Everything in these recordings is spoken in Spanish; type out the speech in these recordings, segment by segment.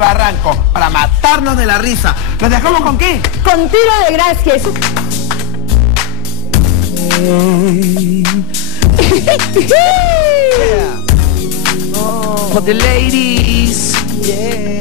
Barranco para matarnos de la risa. ¿Nos dejamos con qué? Con tiro de gracia. Eso... For the ladies. Yeah.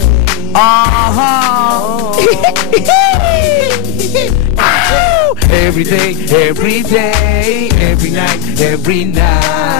Uh-huh. every day, every day, every night, every night.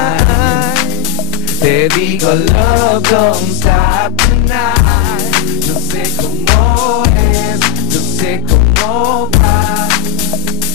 Te digo, love don't stop tonight. Yo sé cómo es, yo sé cómo va.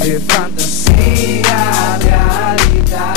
De fantasía, realidad.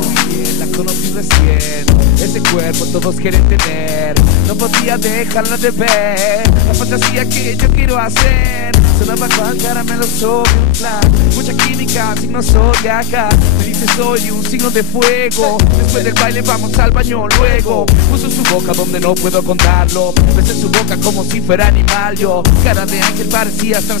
la conocí recién. Ese cuerpo todos quieren tener. Podía dejarla de ver. La fantasía que yo quiero hacer. Sonaba con caramelo sobre un plan. Mucha química, signo zodiaca. Me dice soy un signo de fuego. Después del baile vamos al baño luego. Puso su boca donde no puedo contarlo. Besé su boca como si fuera animal. Yo, cara de ángel, parecía estar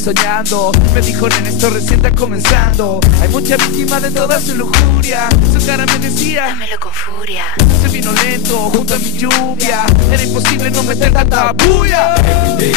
soñando. Me dijo, en esto recién está comenzando. Hay mucha víctima de toda su lujuria. Su cara me decía, dámelo con furia. Se vino lento junto a mi lluvia. Era imposible no meter tanta bulla. Every day,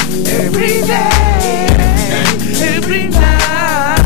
every day, every night.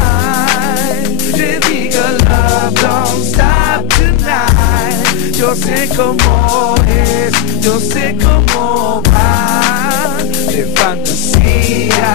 Te digo, love don't stop tonight. Yo sé cómo es, yo sé cómo va. De fantasía,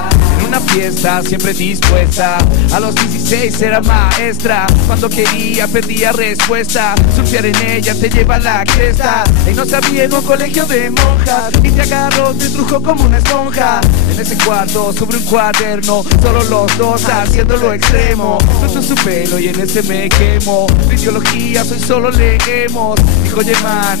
fiesta siempre dispuesta. A los 16 era maestra. Cuando quería pedía respuesta. Surfear en ella te lleva a la cresta. Y no sabía en un colegio de monjas. Y te agarró, te trujo como una esponja. En ese cuarto, sobre un cuaderno. Solo los dos haciendo lo extremo. Suelto su pelo y en ese me quemo. De ideología, soy solo leemos. Dijo Yeman,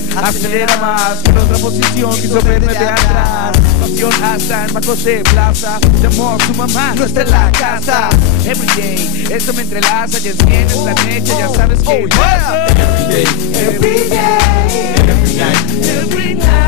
acelera más. Que en otra posición quiso verme de atrás. Pasión hasta en Marcos de Plaza. Llamó a su mamá, no está en la casa. Every day, esto me entrelaza. Ya tienes la mecha, ya sabes que. Every day, every day, every night, every night.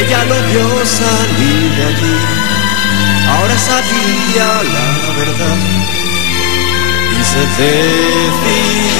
Ella lo vio salir de allí, ahora sabía la verdad y se decidió.